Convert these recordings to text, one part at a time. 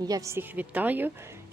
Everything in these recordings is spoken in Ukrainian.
Я всіх вітаю.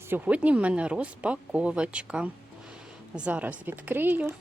Сьогодні в мене розпаковочка. Зараз відкрию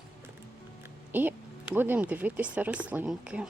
і будемо дивитися рослинки.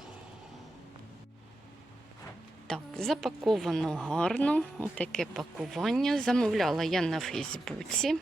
Так, запаковано гарно. Таке пакування. Замовляла я на Фейсбуці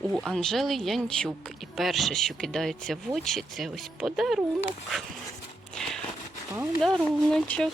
у Анжели Янчук. І перше, що кидається в очі, це ось подарунок. Подаруночок.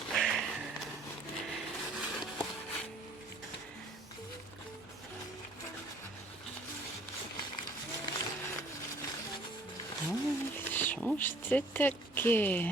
Ж це таке?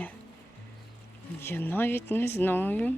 Я навіть не знаю.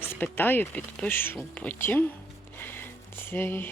Спитаю, підпишу потім. Це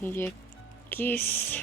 якась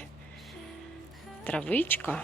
травичка,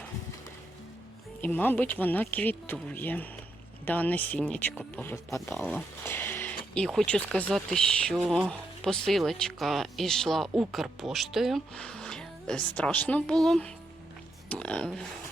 і, мабуть, вона квітує. Да, насіннячко повипадало. І хочу сказати, що посилочка йшла Укрпоштою. Страшно було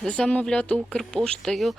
замовляти Укрпоштою,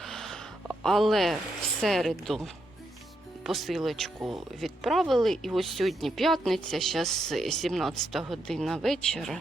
але в середу посилочку відправили. І ось сьогодні п'ятниця, зараз 17 година вечора,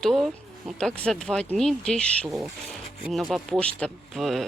то так за два дні дійшло. Нова пошта б,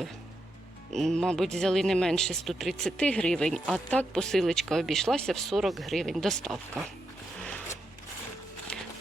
мабуть, взяли не менше 130 гривень, а так посилочка обійшлася в 40 гривень. Доставка.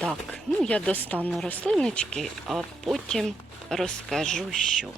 Так, ну я достану рослиночки, а потім розкажу, що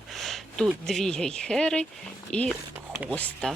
тут дві гейхери і хоста.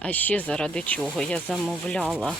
А ще заради чого я замовляла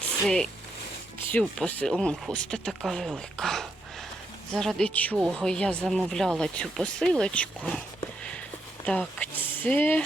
це, цю посилку. Хоста така велика. Заради чого я замовляла цю посилочку? Так, це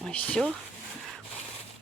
ось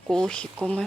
колхікуми.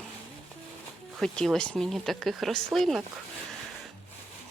Хотілося мені таких рослинок,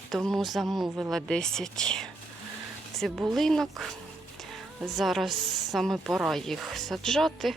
тому замовила 10 цибулинок. Зараз саме пора їх саджати.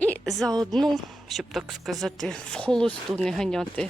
І заодно, щоб так сказати, в холосту не ганяти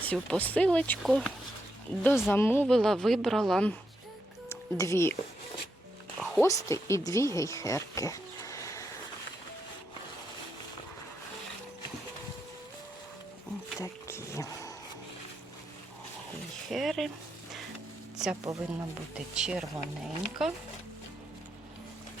цю посилочку, дозамовила, вибрала дві хости і дві гейхерки. 4. Ця повинна бути червоненька.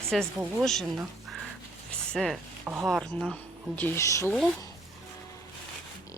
Все зволожено, все гарно дійшло.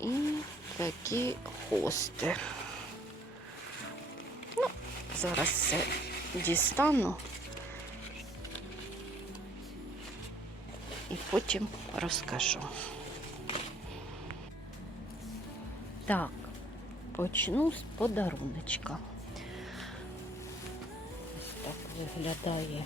І такі хости. Ну, зараз все дістану і потім розкажу. Так почну з подаруночка. Ось так виглядає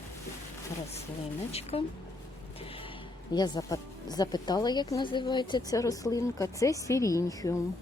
рослиночка. Я запитала, як називається ця рослинка. Це сірінхіум.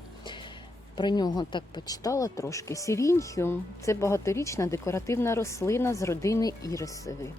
Про нього так почитала трошки. Сірінхіум це багаторічна декоративна рослина з родини ірисові.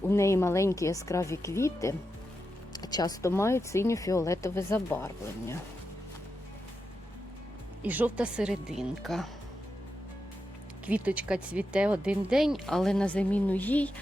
У неї маленькі яскраві квіти, часто мають синьо-фіолетове забарвлення. І жовта серединка. Квіточка цвіте один день, але на заміну їй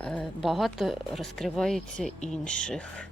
е, багато розкривається інших.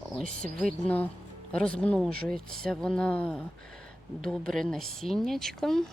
Ось видно, розмножується вона добре насіннячком.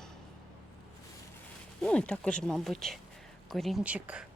Ну і також, мабуть, корінчик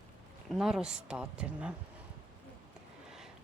наростатиме.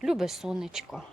Любе сонечко.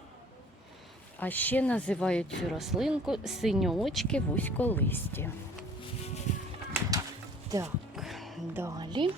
А ще називають цю рослинку синьоочки вузьколисті. Так, далі.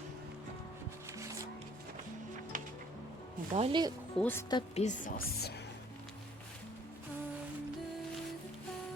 Далі хоста пізас.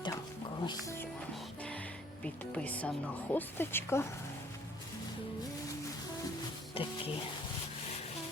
Так, ось підписана хосточка. Такий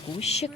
кущик.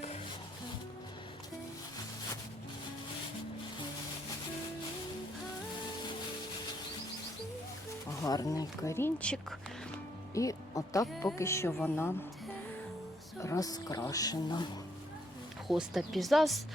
Корінчик. І отак поки що вона розкрашена. Хоста пізас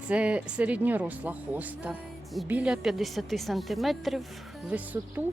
це середньоросла хоста. Біля 50 см висоту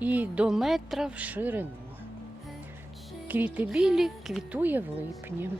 і до метра в ширину. Квіти білі, квітує в липні.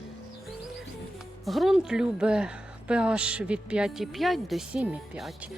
Грунт любить pH від 5,5 до 7,5.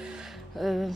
Е,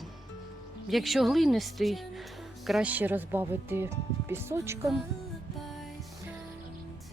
якщо глинистий, краще розбавити пісочком.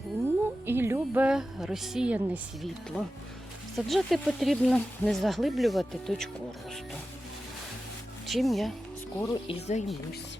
Ну і любе розсіяне світло. Саджати потрібно не заглиблювати точку росту. Чим я скоро і займусь.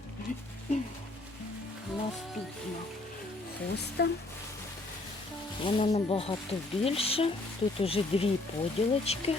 Наступна хоста. Вона набагато більша. Тут уже дві поділочки.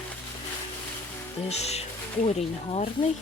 Теж корінь гарний.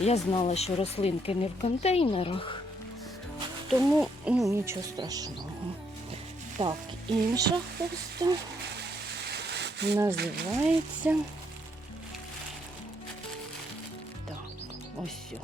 Я знала, що рослинки не в контейнерах, тому ну, нічого страшного. Так, інша хоста називається. Так, ось.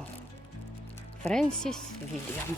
Френсіс Вільям.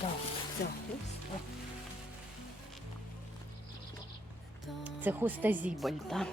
Так, ця хоста. Це хоста Зібольда.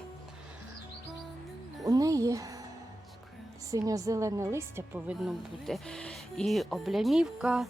У неї синьо-зелене листя повинно бути. І облямівка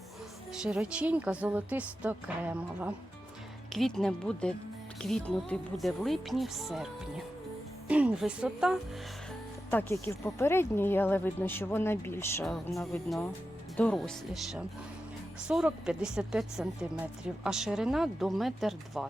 широченька, золотисто-кремова. Квітне буде, квітнути буде в липні, в серпні. Висота, так як і в попередньої, але видно, що вона більша, вона видно доросліша. 40-55 см, а ширина до 1,20 м.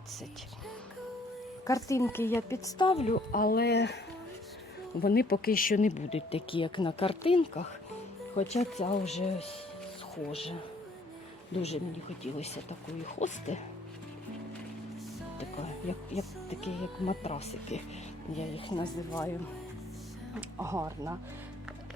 Картинки я підставлю, але вони поки що не будуть такі, як на картинках. Хоча ця вже схожа. Дуже мені хотілося такої хости. Така, як, як, такі, як матрасики, я їх називаю. Гарна.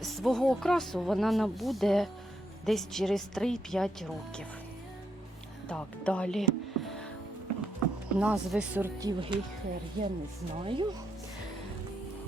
Свого окрасу вона набуде десь через 3-5 років. Так, далі. Назви сортів гейхер я не знаю.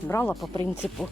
Брала по принципу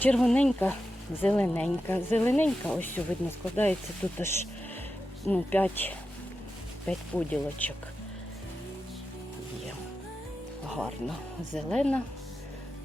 червоненька, зелененька. Зелененька, ось що видно, складається тут аж ну, 5, 5 поділочок. Є гарна зелена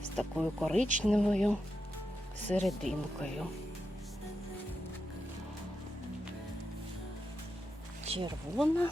з такою коричневою серединкою. Червона.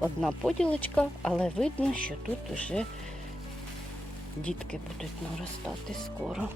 Одна поділочка, але видно, що тут вже дітки будуть наростати скоро.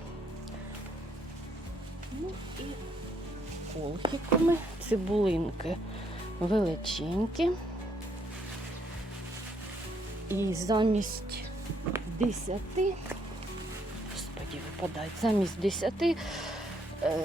Ну і колхіками, цибулинки величенькі. І замість 10, господі, випадають, замість 10, е,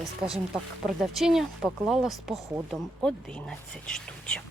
скажімо так, продавчиня поклала з походом 11 штучок.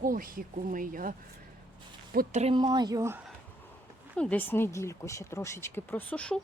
Колхікуми я потримаю ну, десь недільку ще трошечки просушу,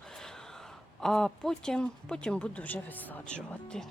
а потім, потім буду вже висаджувати.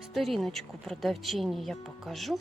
Сторіночку продавчині я покажу.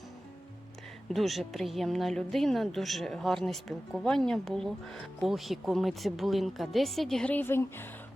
Дуже приємна людина, дуже гарне спілкування було. Колхікуми цибулинка 10 гривень,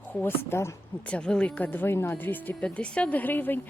хоста, ця велика двойна 250 гривень,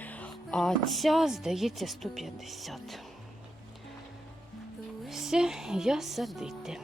а ця, здається, 150. Все, я садити.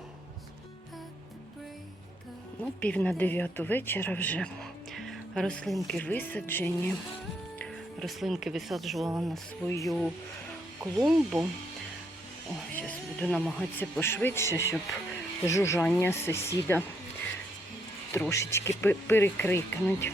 Ну, пів на дев'яту вечора вже рослинки висаджені. Рослинки висаджувала на свою клумбу. О, зараз буду намагатися пошвидше, щоб жужжання сусіда трошечки пе- перекрикнуть.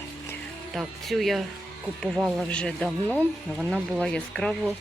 Так, цю я купувала вже давно, вона була яскраво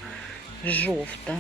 жовта.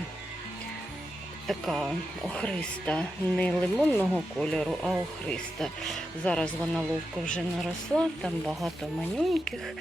Така охриста, не лимонного кольору, а охриста. Зараз вона ловко вже наросла, там багато манюньких.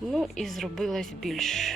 Ну і зробилась більш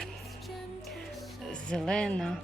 зелена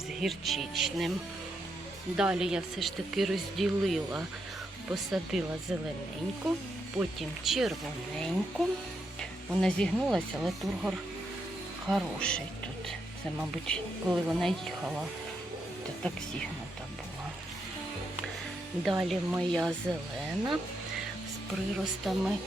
з гірчичним. Далі я все ж таки розділила, посадила зелененьку, потім червоненьку. Вона зігнулася, але тургор хороший тут. Це, мабуть, коли вона їхала, то так зігнута була. Далі моя зелена з приростами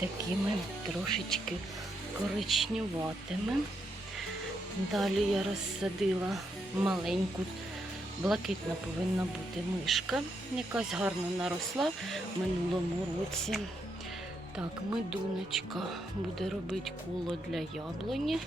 такими трошечки коричневатими. Далі я розсадила маленьку, блакитна повинна бути мишка. Якась гарно наросла в минулому році. Так, медуночка буде робити коло для яблуні.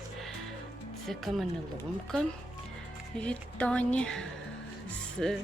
Це каменеломка від з,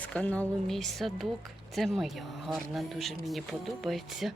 з каналу Мій садок. Це моя гарна, дуже мені подобається.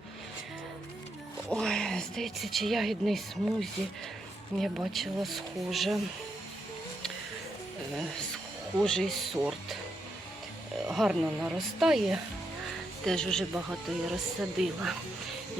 Ой, здається, чи ягідний смузі. Я бачила схоже, е, схожий сорт. Е, Гарно наростає. Теж вже багато я розсадила.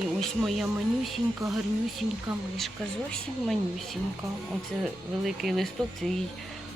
І ось моя манюсінька, гарнюсінька мишка, зовсім манюсінька. Оце великий листок, це їй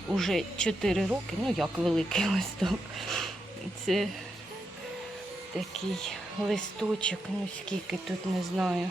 вже 4 роки, ну як великий листок. Це такий листочок, ну скільки тут не знаю.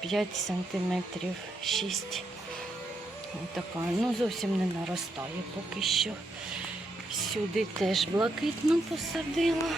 5 сантиметрів, 6. Така, ну зовсім не наростає поки що. Сюди теж блакитну посадила.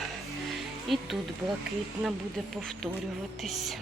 І тут блакитна буде повторюватись.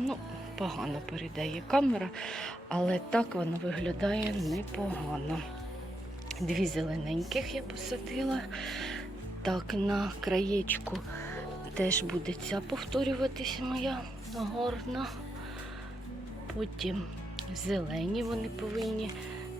Ну, погано передає камера, але так воно виглядає непогано. Дві зелененьких я посадила. Так, на краєчку теж буде ця повторюватись моя гарна. Потім зелені вони повинні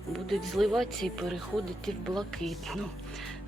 будуть зливатися і переходити в блакитну.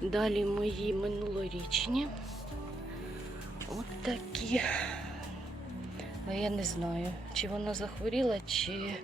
Далі мої минулорічні. От такі. А я не знаю, чи вона захворіла, чи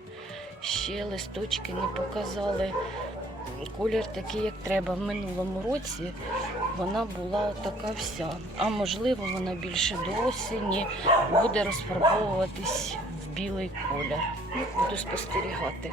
ще листочки не показали. Колір такий, як треба. В минулому році вона була така вся. А можливо, вона більше до осені буде розфарбовуватись в білий колір. Ну, буду спостерігати.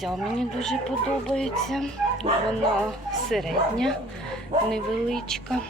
Ця мені дуже подобається. Вона середня, невеличка.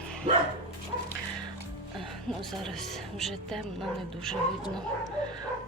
Ну, зараз вже темно, не дуже видно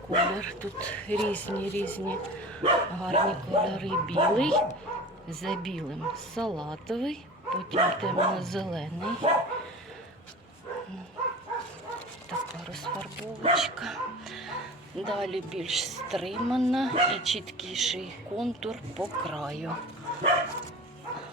колір. Тут різні різні гарні кольори. Білий, за білим салатовий, потім темно-зелений. Така розфарбовочка. Далі більш стримана і чіткіший контур по краю.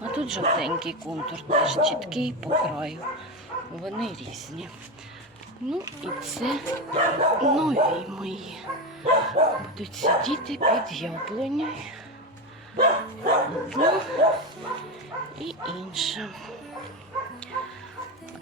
А тут жовтенький контур, теж чіткий по краю. Вони різні. Ну і це нові мої. Будуть сидіти під яблунею. Одна і інша.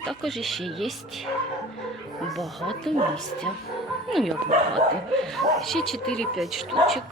Також ще є багато місця. Ну, як багато. Ще 4-5 штучок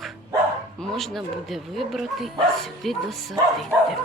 можна буде вибрати і сюди досадити.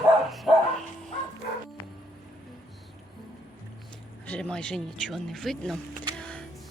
Вже майже нічого не видно.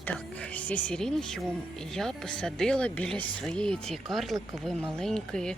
Так, сісірінхіум я посадила біля своєї цієї карликової маленької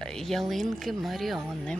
е, ялинки Маріани.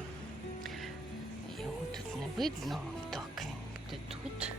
Його тут не видно. Так, він буде тут.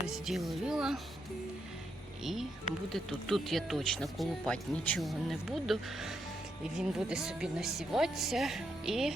Розділила і буде тут. Тут я точно колупати нічого не буду. І він буде собі насіватися і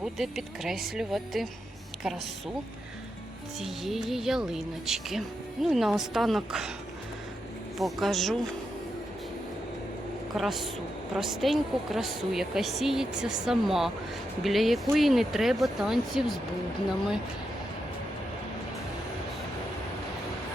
буде підкреслювати красу цієї ялиночки. Ну і наостанок покажу красу, простеньку красу, яка сіється сама, біля якої не треба танців з бубнами.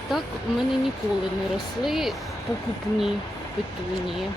Так у мене ніколи не росли покупні петунії.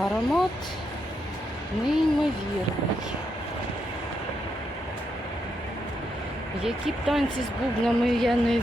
Аромат неймовірний. Які б танці з бубнами я не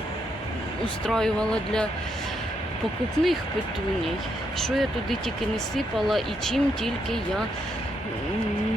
устраювала для покупних петуній, що я туди тільки не сипала і чим тільки я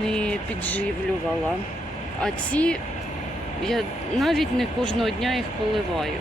не підживлювала. А ці я навіть не кожного дня їх поливаю.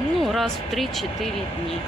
Ну, раз в 3-4 дні.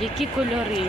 Які кольори.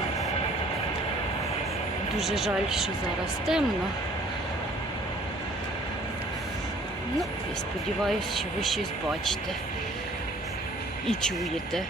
Дуже жаль, що зараз темно. Ну, я сподіваюся, що ви щось бачите і чуєте.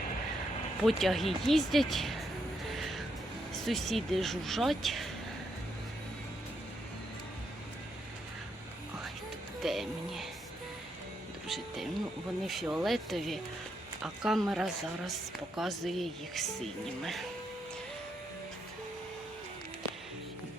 Потяги їздять, сусіди жужжать. Ой, тут темні. Дуже темно. Ну, Вони фіолетові, а камера зараз показує їх синіми.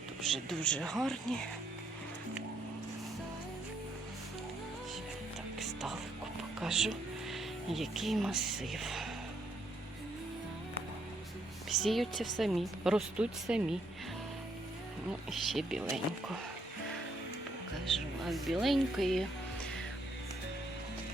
Дуже-дуже гарні. Покажу, який масив. сіються самі, ростуть самі. Ну, і ще біленько. Покажу. А в біленької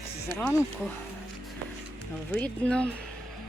зранку видно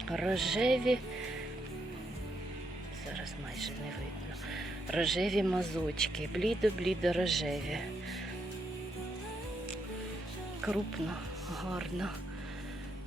рожеві. Зараз майже не видно. Рожеві мазочки, блідо-блідо рожеві. Крупно, гарно.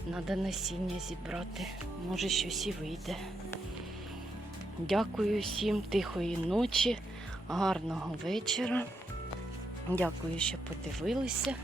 Надо насіння зібрати. Може щось і вийде. Дякую всім тихої ночі, гарного вечора. Дякую, що подивилися.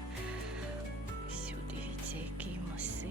Ось, дивіться, який масив.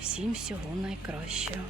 Всім всього найкращого.